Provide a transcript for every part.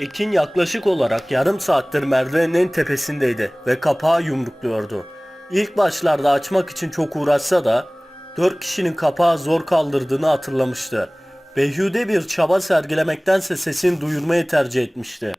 Ekin yaklaşık olarak yarım saattir merdivenin en tepesindeydi ve kapağı yumrukluyordu. İlk başlarda açmak için çok uğraşsa da dört kişinin kapağı zor kaldırdığını hatırlamıştı. Beyhude bir çaba sergilemektense sesini duyurmayı tercih etmişti.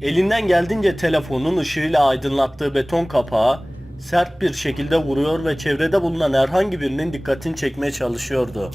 Elinden geldiğince telefonun ışığıyla aydınlattığı beton kapağı sert bir şekilde vuruyor ve çevrede bulunan herhangi birinin dikkatini çekmeye çalışıyordu.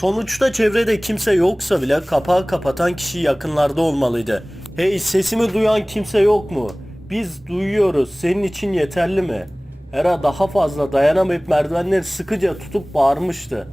Sonuçta çevrede kimse yoksa bile kapağı kapatan kişi yakınlarda olmalıydı. Hey sesimi duyan kimse yok mu? Biz duyuyoruz. Senin için yeterli mi? Hera daha fazla dayanamayıp merdivenleri sıkıca tutup bağırmıştı.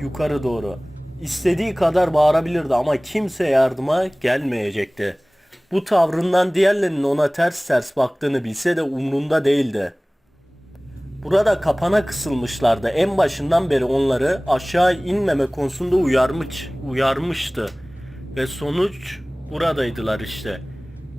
Yukarı doğru. İstediği kadar bağırabilirdi ama kimse yardıma gelmeyecekti. Bu tavrından diğerlerinin ona ters ters baktığını bilse de umrunda değildi. Burada kapana kısılmışlardı. En başından beri onları aşağı inmeme konusunda uyarmış, uyarmıştı. Ve sonuç buradaydılar işte.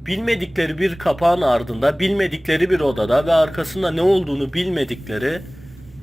Bilmedikleri bir kapağın ardında, bilmedikleri bir odada ve arkasında ne olduğunu bilmedikleri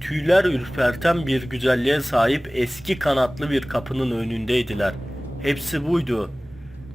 tüyler ürperten bir güzelliğe sahip eski kanatlı bir kapının önündeydiler. Hepsi buydu.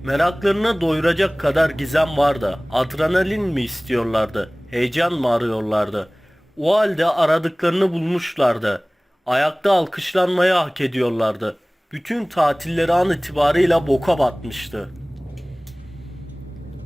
Meraklarını doyuracak kadar gizem vardı. Adrenalin mi istiyorlardı? Heyecan mı arıyorlardı? O halde aradıklarını bulmuşlardı. Ayakta alkışlanmayı hak ediyorlardı. Bütün tatilleri an itibarıyla boka batmıştı.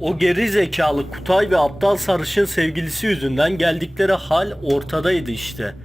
O geri zekalı Kutay ve aptal sarışın sevgilisi yüzünden geldikleri hal ortadaydı işte.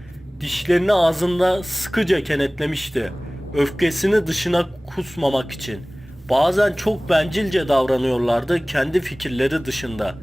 Dişlerini ağzında sıkıca kenetlemişti. Öfkesini dışına kusmamak için. Bazen çok bencilce davranıyorlardı kendi fikirleri dışında.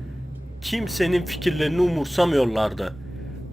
Kimsenin fikirlerini umursamıyorlardı.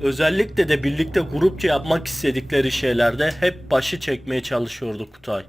Özellikle de birlikte grupça yapmak istedikleri şeylerde hep başı çekmeye çalışıyordu Kutay.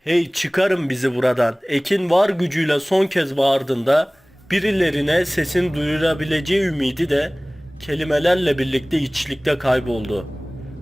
Hey çıkarın bizi buradan. Ekin var gücüyle son kez bağırdığında birilerine sesini duyurabileceği ümidi de kelimelerle birlikte içlikte kayboldu.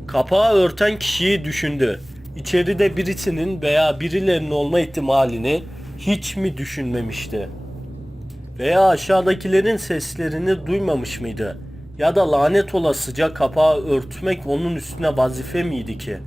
Kapağı örten kişiyi düşündü. İçeride birisinin veya birilerinin olma ihtimalini hiç mi düşünmemişti? Veya aşağıdakilerin seslerini duymamış mıydı? Ya da lanet olasıca kapağı örtmek onun üstüne vazife miydi ki?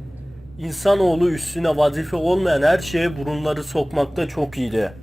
İnsanoğlu üstüne vazife olmayan her şeye burunları sokmakta çok iyiydi.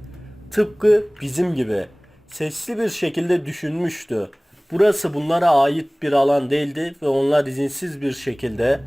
Tıpkı bizim gibi. Sesli bir şekilde düşünmüştü. Burası bunlara ait bir alan değildi ve onlar izinsiz bir şekilde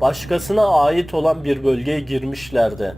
başkasına ait olan bir bölgeye girmişlerdi.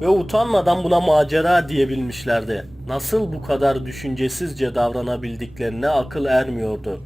Ve utanmadan buna macera diyebilmişlerdi. Nasıl bu kadar düşüncesizce davranabildiklerine akıl ermiyordu.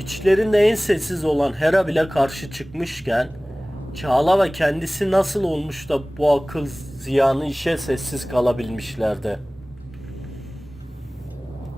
İçlerinde en sessiz olan Hera bile karşı çıkmışken Çağla ve kendisi nasıl olmuş da bu akıl ziyanı işe sessiz kalabilmişlerdi.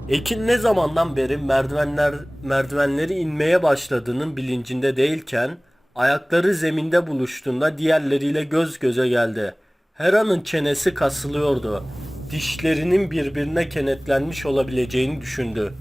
Ekin ne zamandan beri merdivenler merdivenleri inmeye başladığının bilincinde değilken ayakları zeminde buluştuğunda diğerleriyle göz göze geldi. Hera'nın çenesi kasılıyordu. Dişlerinin birbirine kenetlenmiş olabileceğini düşündü.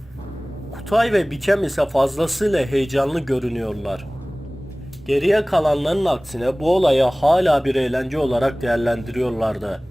Kutay ve Bikem ise fazlasıyla heyecanlı görünüyorlar. Geriye kalanların aksine bu olayı hala bir eğlence olarak değerlendiriyorlardı.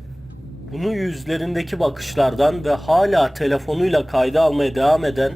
Bunu yüzlerindeki bakışlardan ve hala telefonuyla kayda almaya devam eden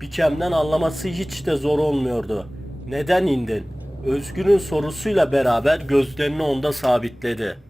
Bikem'den anlaması hiç de zor olmuyordu. Neden indin? Özgür'ün sorusuyla beraber gözlerini onda sabitledi.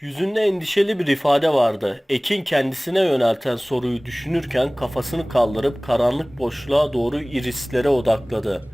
Yüzünde endişeli bir ifade vardı. Ekin kendisine yönelten soruyu düşünürken kafasını kaldırıp karanlık boşluğa doğru irislere odakladı.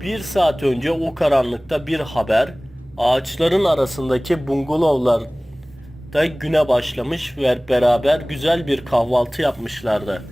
Bir saat önce o karanlıkta bir haber, ağaçların arasındaki bungalovlarda güne başlamış ve beraber güzel bir kahvaltı yapmışlardı.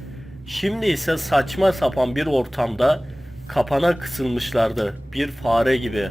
Şimdi ise saçma sapan bir ortamda kapana kısılmışlardı bir fare gibi.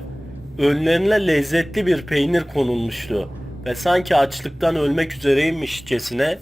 Önlerine lezzetli bir peynir konulmuştu ve sanki açlıktan ölmek üzereymişçesine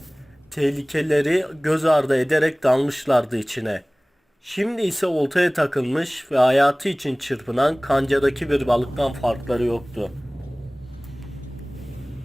tehlikeleri göz ardı ederek dalmışlardı içine. Şimdi ise oltaya takılmış ve hayatı için çırpınan kancadaki bir balıktan farkları yoktu.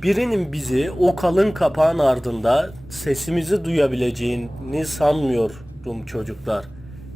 Birinin bizi o kalın kapağın ardında sesimizi duyabileceğini sanmıyorum çocuklar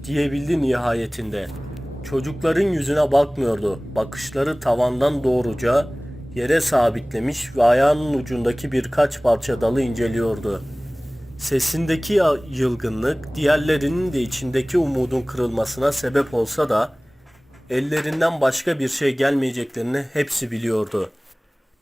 diyebildi nihayetinde. Çocukların yüzüne bakmıyordu. Bakışları tavandan doğruca yere sabitlemiş ve ayağının ucundaki birkaç parça dalı inceliyordu. Sesindeki yılgınlık diğerlerinin de içindeki umudun kırılmasına sebep olsa da ellerinden başka bir şey gelmeyeceklerini hepsi biliyordu.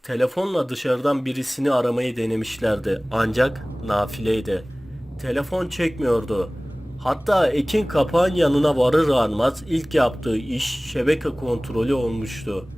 Telefonla dışarıdan birisini aramayı denemişlerdi ancak nafileydi. Telefon çekmiyordu. Hatta Ekin kapağın yanına varır varmaz ilk yaptığı iş şebeke kontrolü olmuştu.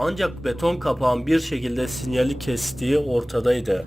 Ancak beton kapağın bir şekilde sinyali kestiği ortadaydı.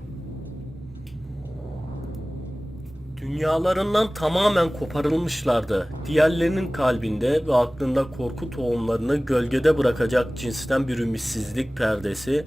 Dünyalarından tamamen koparılmışlardı. Diğerlerinin kalbinde ve aklında korku tohumlarını gölgede bırakacak cinsten bir ümitsizlik perdesi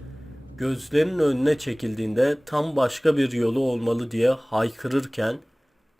gözlerinin önüne çekildiğinde tam başka bir yolu olmalı diye haykırırken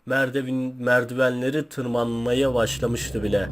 merdiven, merdivenleri tırmanmaya başlamıştı bile.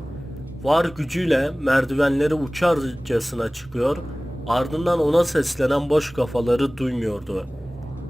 Var gücüyle merdivenleri uçarcasına çıkıyor, ardından ona seslenen boş kafaları duymuyordu.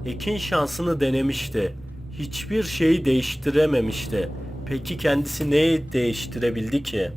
Ekin şansını denemişti. Hiçbir şeyi değiştirememişti. Peki kendisi neyi değiştirebildi ki?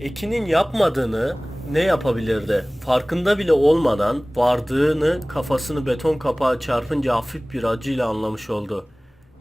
Ekin'in yapmadığını ne yapabilirdi? Farkında bile olmadan vardığını kafasını beton kapağı çarpınca hafif bir acıyla anlamış oldu.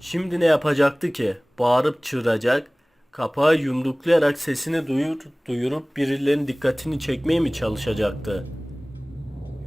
Şimdi ne yapacaktı ki? Bağırıp çığıracak, kapağı yumruklayarak sesini duyur, duyurup birilerinin dikkatini çekmeye mi çalışacaktı?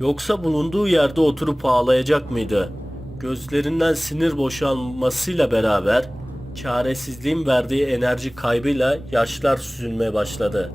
Yoksa bulunduğu yerde oturup ağlayacak mıydı? Gözlerinden sinir boşalmasıyla beraber çaresizliğin verdiği enerji kaybıyla yaşlar süzülmeye başladı.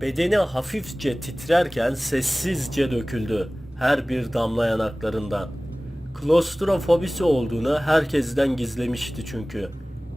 Bedeni hafifçe titrerken sessizce döküldü her bir damla yanaklarından. Klostrofobisi olduğunu herkesten gizlemişti çünkü.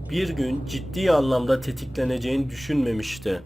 Bir gün ciddi anlamda tetikleneceğini düşünmemişti.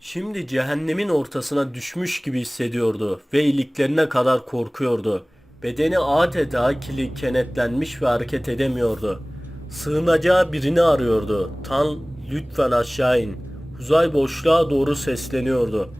Şimdi cehennemin ortasına düşmüş gibi hissediyordu ve iliklerine kadar korkuyordu. Bedeni adeta kili kenetlenmiş ve hareket edemiyordu. Sığınacağı birini arıyordu. Tan lütfen aşağı in. Uzay boşluğa doğru sesleniyordu.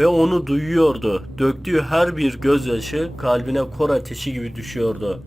Ve onu duyuyordu. Döktüğü her bir gözyaşı kalbine kor ateşi gibi düşüyordu.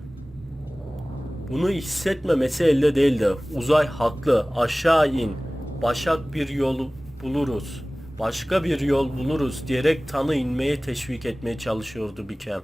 Bunu hissetmemesi elde değildi. Uzay haklı. Aşağı in. Başak bir yol buluruz. Başka bir yol buluruz diyerek Tan'ı inmeye teşvik etmeye çalışıyordu Bikem.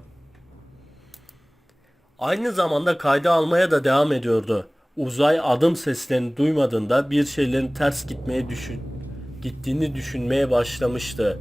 Aynı zamanda kayda almaya da devam ediyordu. Uzay adım seslerini duymadığında bir şeylerin ters gitmeye düşün gittiğini düşünmeye başlamıştı.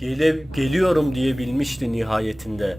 Gele, geliyorum diyebilmişti nihayetinde.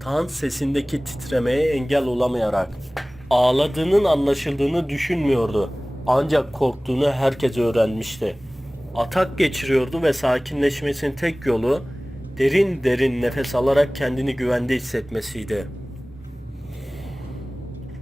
Tan sesindeki titremeye engel olamayarak. Ağladığının anlaşıldığını düşünmüyordu. Ancak korktuğunu herkes öğrenmişti. Atak geçiriyordu ve sakinleşmesinin tek yolu derin derin nefes alarak kendini güvende hissetmesiydi.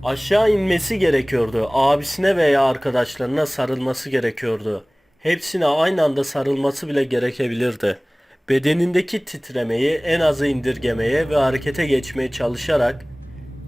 Aşağı inmesi gerekiyordu. Abisine veya arkadaşlarına sarılması gerekiyordu. Hepsine aynı anda sarılması bile gerekebilirdi. Bedenindeki titremeyi en azı indirgemeye ve harekete geçmeye çalışarak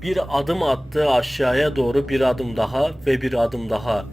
bir adım attı aşağıya doğru bir adım daha ve bir adım daha.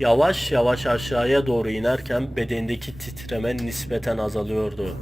Yavaş yavaş aşağıya doğru inerken bedenindeki titreme nispeten azalıyordu.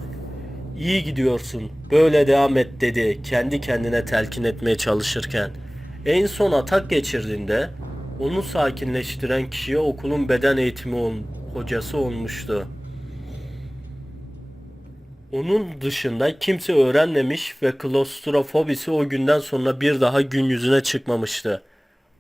İyi gidiyorsun, böyle devam et dedi kendi kendine telkin etmeye çalışırken. En son atak geçirdiğinde onu sakinleştiren kişiye okulun beden eğitimi hocası olmuştu. Onun dışında kimse öğrenmemiş ve klostrofobisi o günden sonra bir daha gün yüzüne çıkmamıştı.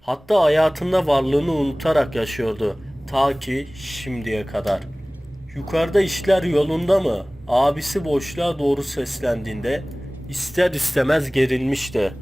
Hatta hayatında varlığını unutarak yaşıyordu. Ta ki şimdiye kadar. Yukarıda işler yolunda mı? Abisi boşluğa doğru seslendiğinde ister istemez gerilmişti.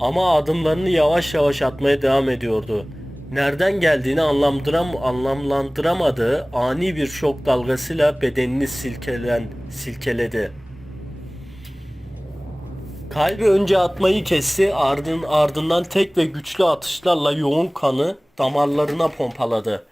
Ama adımlarını yavaş yavaş atmaya devam ediyordu. Nereden geldiğini anlamdıram anlamlandıramadığı ani bir şok dalgasıyla bedenini silkelen silkeledi. Kalbi önce atmayı kesti, ardın, ardından tek ve güçlü atışlarla yoğun kanı damarlarına pompaladı.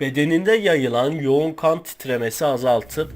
Bedeninde yayılan yoğun kan titremesi azaltıp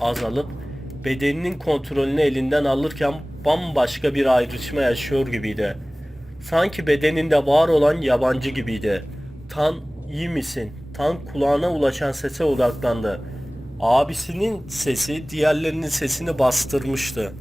azalıp bedeninin kontrolünü elinden alırken bambaşka bir ayrışma yaşıyor gibiydi. Sanki bedeninde var olan yabancı gibiydi. Tan iyi misin? Tan kulağına ulaşan sese odaklandı. Abisinin sesi diğerlerinin sesini bastırmıştı.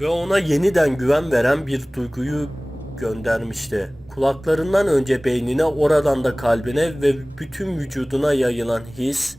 Ve ona yeniden güven veren bir duyguyu göndermişti. Kulaklarından önce beynine, oradan da kalbine ve bütün vücuduna yayılan his,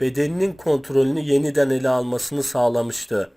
bedeninin kontrolünü yeniden ele almasını sağlamıştı.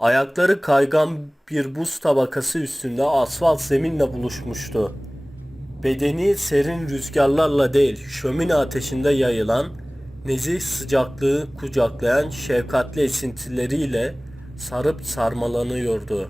Ayakları kaygan bir buz tabakası üstünde asfalt zeminle buluşmuştu. Bedeni serin rüzgarlarla değil, şömine ateşinde yayılan, nezih sıcaklığı kucaklayan şefkatli esintileriyle sarıp sarmalanıyordu.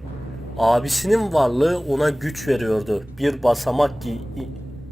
Abisinin varlığı ona güç veriyordu. Bir basamak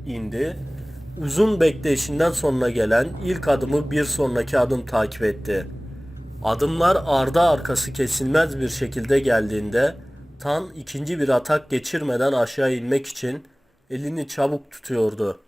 indi. Uzun bekleyişinden sonra gelen ilk adımı bir sonraki adım takip etti. Adımlar ardı arkası kesilmez bir şekilde geldiğinde Tan ikinci bir atak geçirmeden aşağı inmek için elini çabuk tutuyordu.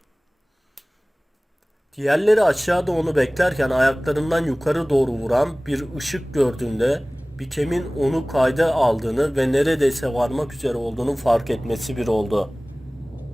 Diğerleri aşağıda onu beklerken ayaklarından yukarı doğru vuran bir ışık gördüğünde Bikem'in onu kayda aldığını ve neredeyse varmak üzere olduğunu fark etmesi bir oldu.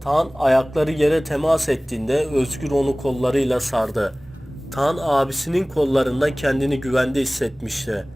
Tan ayakları yere temas ettiğinde Özgür onu kollarıyla sardı. Tan abisinin kollarında kendini güvende hissetmişti.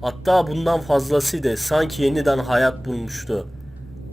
Hatta bundan fazlasıydı. Sanki yeniden hayat bulmuştu.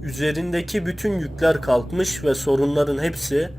Üzerindeki bütün yükler kalkmış ve sorunların hepsi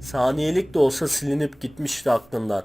saniyelik de olsa silinip gitmişti aklından.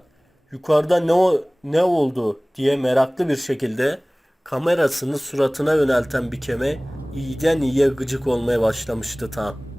Yukarıda ne o, ne oldu diye meraklı bir şekilde kamerasını suratına yönelten Bikem'e iyiden iyiye gıcık olmaya başlamıştı Tan.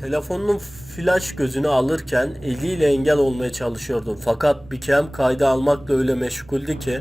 Telefonunun flash gözünü alırken eliyle engel olmaya çalışıyordu. Fakat Bikem kayda almakla öyle meşguldü ki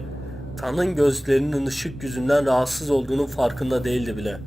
Tan'ın gözlerinin ışık yüzünden rahatsız olduğunun farkında değildi bile.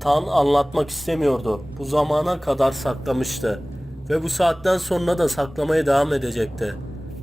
Tan anlatmak istemiyordu. Bu zamana kadar saklamıştı. Ve bu saatten sonra da saklamaya devam edecekti.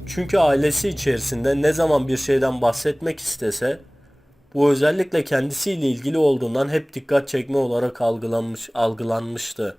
Çünkü ailesi içerisinde ne zaman bir şeyden bahsetmek istese bu özellikle kendisiyle ilgili olduğundan hep dikkat çekme olarak algılanmış, algılanmıştı.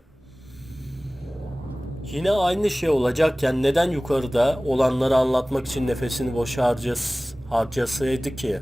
Yine aynı şey olacakken neden yukarıda olanları anlatmak için nefesini boşa harcas, harcasaydı ki?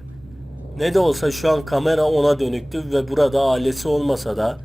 Ne de olsa şu an kamera ona dönüktü ve burada ailesi olmasa da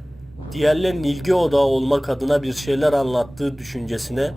diğerlerinin ilgi odağı olmak adına bir şeyler anlattığı düşüncesine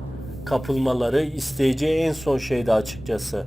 kapılmaları isteyeceği en son şeydi açıkçası.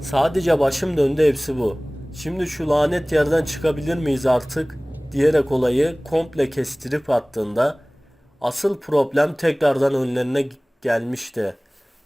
Sadece başım döndü hepsi bu. Şimdi şu lanet yerden çıkabilir miyiz artık diyerek olayı komple kestirip attığında asıl problem tekrardan önlerine gelmişti.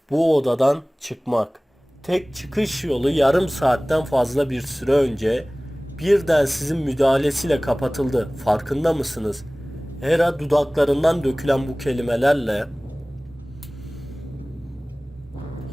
Bu odadan çıkmak. Tek çıkış yolu yarım saatten fazla bir süre önce birden sizin müdahalesiyle kapatıldı. Farkında mısınız? Hera dudaklarından dökülen bu kelimelerle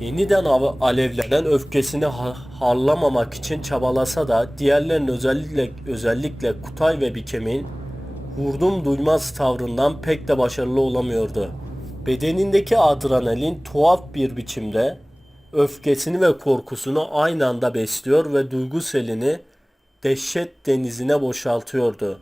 yeniden alevlenen öfkesini ha- harlamamak için çabalasa da diğerlerinin özellikle özellikle Kutay ve Bikem'in vurdum duymaz tavrından pek de başarılı olamıyordu. Bedenindeki adrenalin tuhaf bir biçimde öfkesini ve korkusunu aynı anda besliyor ve duygu selini dehşet denizine boşaltıyordu.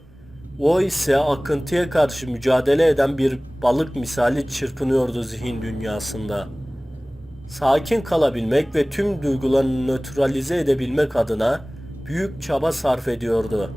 O ise akıntıya karşı mücadele eden bir balık misali çırpınıyordu zihin dünyasında. Sakin kalabilmek ve tüm duygularını nötralize edebilmek adına büyük çaba sarf ediyordu.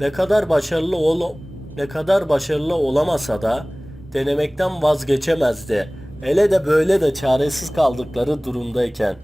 Ne kadar başarılı ol ne kadar başarılı olamasa da denemekten vazgeçemezdi. Hele de böyle de çaresiz kaldıkları durumdayken.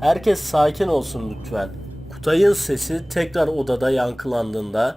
Herkes sakin olsun lütfen. Kutay'ın sesi tekrar odada yankılandığında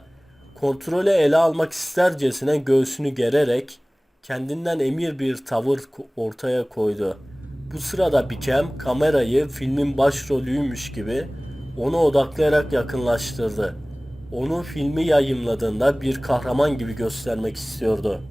kontrolü ele almak istercesine göğsünü gererek kendinden emir bir tavır ortaya koydu. Bu sırada Bikem kamerayı filmin başrolüymüş gibi ona odaklayarak yakınlaştırdı. Onu filmi yayımladığında bir kahraman gibi göstermek istiyordu.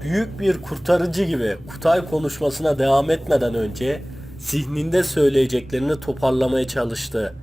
Büyük bir kurtarıcı gibi Kutay konuşmasına devam etmeden önce zihninde söyleyeceklerini toparlamaya çalıştı.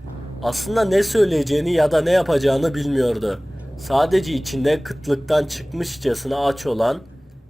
Aslında ne söyleyeceğini ya da ne yapacağını bilmiyordu. Sadece içinde kıtlıktan çıkmışçasına aç olan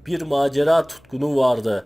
bir macera tutkunu vardı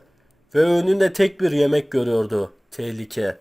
ve önünde tek bir yemek görüyordu. Tehlike.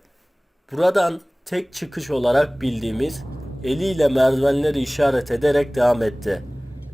Buradan tek çıkış olarak bildiğimiz eliyle merdivenleri işaret ederek devam etti.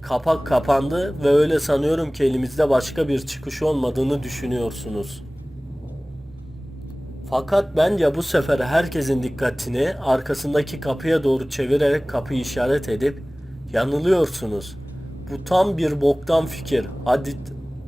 Kapak kapandı ve öyle sanıyorum ki elimizde başka bir çıkış olmadığını düşünüyorsunuz. Fakat bence bu sefer herkesin dikkatini arkasındaki kapıya doğru çevirerek kapıyı işaret edip yanılıyorsunuz. Bu tam bir boktan fikir. Hadi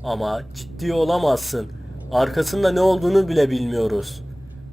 ama ciddi olamazsın. Arkasında ne olduğunu bile bilmiyoruz.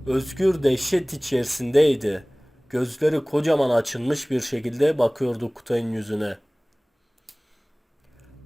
Özgür dehşet içerisindeydi. Gözleri kocaman açılmış bir şekilde bakıyordu Kutay'ın yüzüne.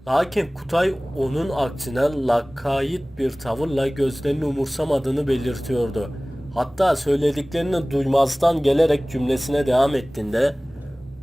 Lakin Kutay onun aksine lakayt bir tavırla gözlerini umursamadığını belirtiyordu. Hatta söylediklerini duymazdan gelerek cümlesine devam ettiğinde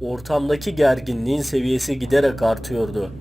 ortamdaki gerginliğin seviyesi giderek artıyordu.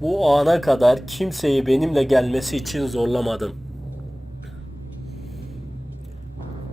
Bu ana kadar kimseyi benimle gelmesi için zorlamadım.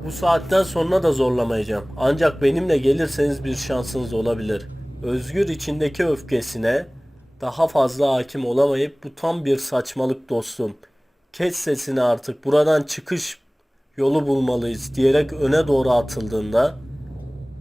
Bu saatten sonra da zorlamayacağım. Ancak benimle gelirseniz bir şansınız olabilir. Özgür içindeki öfkesine daha fazla hakim olamayıp bu tam bir saçmalık dostum. Kes sesini artık buradan çıkış yolu bulmalıyız diyerek öne doğru atıldığında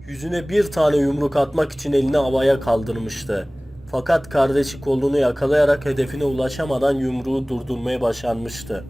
yüzüne bir tane yumruk atmak için elini havaya kaldırmıştı. Fakat kardeşi kolunu yakalayarak hedefine ulaşamadan yumruğu durdurmayı başarmıştı.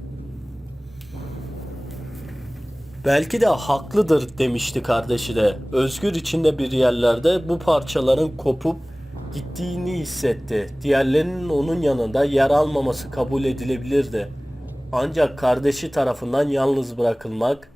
Belki de haklıdır demişti kardeşi de. Özgür içinde bir yerlerde bu parçaların kopup gittiğini hissetti. Diğerlerinin onun yanında yer almaması kabul edilebilirdi. Ancak kardeşi tarafından yalnız bırakılmak,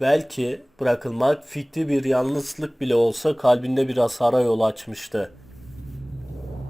belki bırakılmak fikri bir yalnızlık bile olsa kalbinde bir hasara yol açmıştı.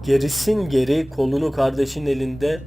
Gerisin geri kolunu kardeşin elinde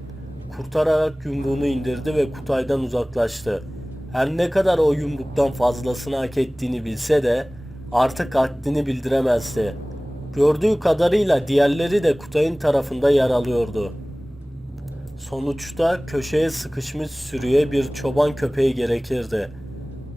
kurtararak yumruğunu indirdi ve Kutay'dan uzaklaştı. Her ne kadar o yumruktan fazlasını hak ettiğini bilse de artık haddini bildiremezdi. Gördüğü kadarıyla diğerleri de Kutay'ın tarafında yer alıyordu. Sonuçta köşeye sıkışmış sürüye bir çoban köpeği gerekirdi.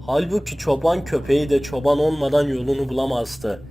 Halbuki çoban köpeği de çoban olmadan yolunu bulamazdı.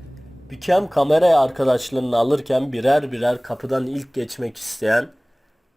Bikem kameraya arkadaşlarını alırken birer birer kapıdan ilk geçmek isteyen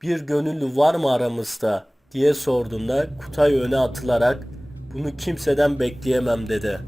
bir gönüllü var mı aramızda diye sorduğunda Kutay öne atılarak bunu kimseden bekleyemem dedi.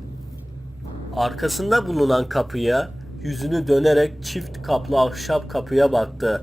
Arkasında bulunan kapıya yüzünü dönerek çift kaplı ahşap kapıya baktı.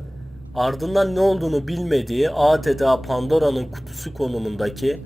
Ardından ne olduğunu bilmediği adeta Pandora'nın kutusu konumundaki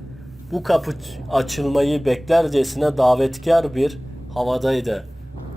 bu kapı açılmayı beklercesine davetkar bir havadaydı.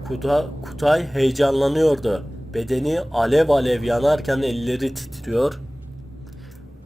Kuta, Kutay heyecanlanıyordu. Bedeni alev alev yanarken elleri titriyor.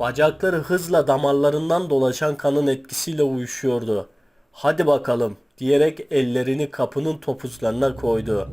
Bacakları hızla damarlarından dolaşan kanın etkisiyle uyuşuyordu. Hadi bakalım diyerek ellerini kapının topuzlarına koydu.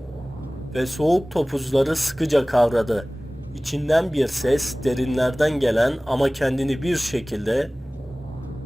Ve soğuk topuzları sıkıca kavradı. İçinden bir ses derinlerden gelen ama kendini bir şekilde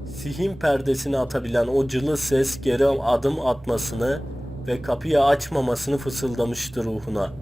zihin perdesini atabilen o cılız ses geri adım atmasını ve kapıyı açmamasını fısıldamıştı ruhuna.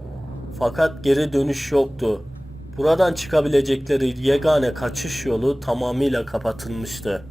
Fakat geri dönüş yoktu. Buradan çıkabilecekleri yegane kaçış yolu tamamıyla kapatılmıştı.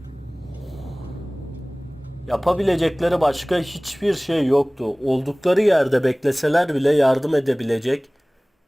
Yapabilecekleri başka hiçbir şey yoktu. Oldukları yerde bekleseler bile yardım edebilecek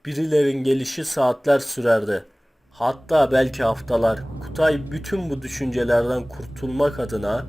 birilerin gelişi saatler sürerdi. Hatta belki haftalar. Kutay bütün bu düşüncelerden kurtulmak adına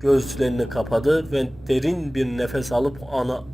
gözlerini kapadı ve derin bir nefes alıp ana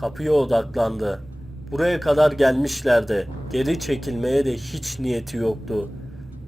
kapıya odaklandı. Buraya kadar gelmişlerdi. Geri çekilmeye de hiç niyeti yoktu.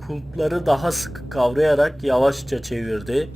Kulpları daha sıkı kavrayarak yavaşça çevirdi.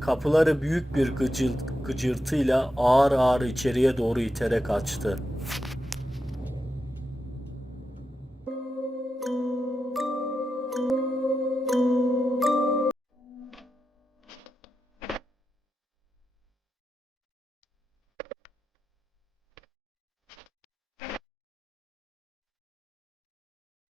Kapıları büyük bir gıcır, gıcırtıyla ağır ağır içeriye doğru iterek açtı.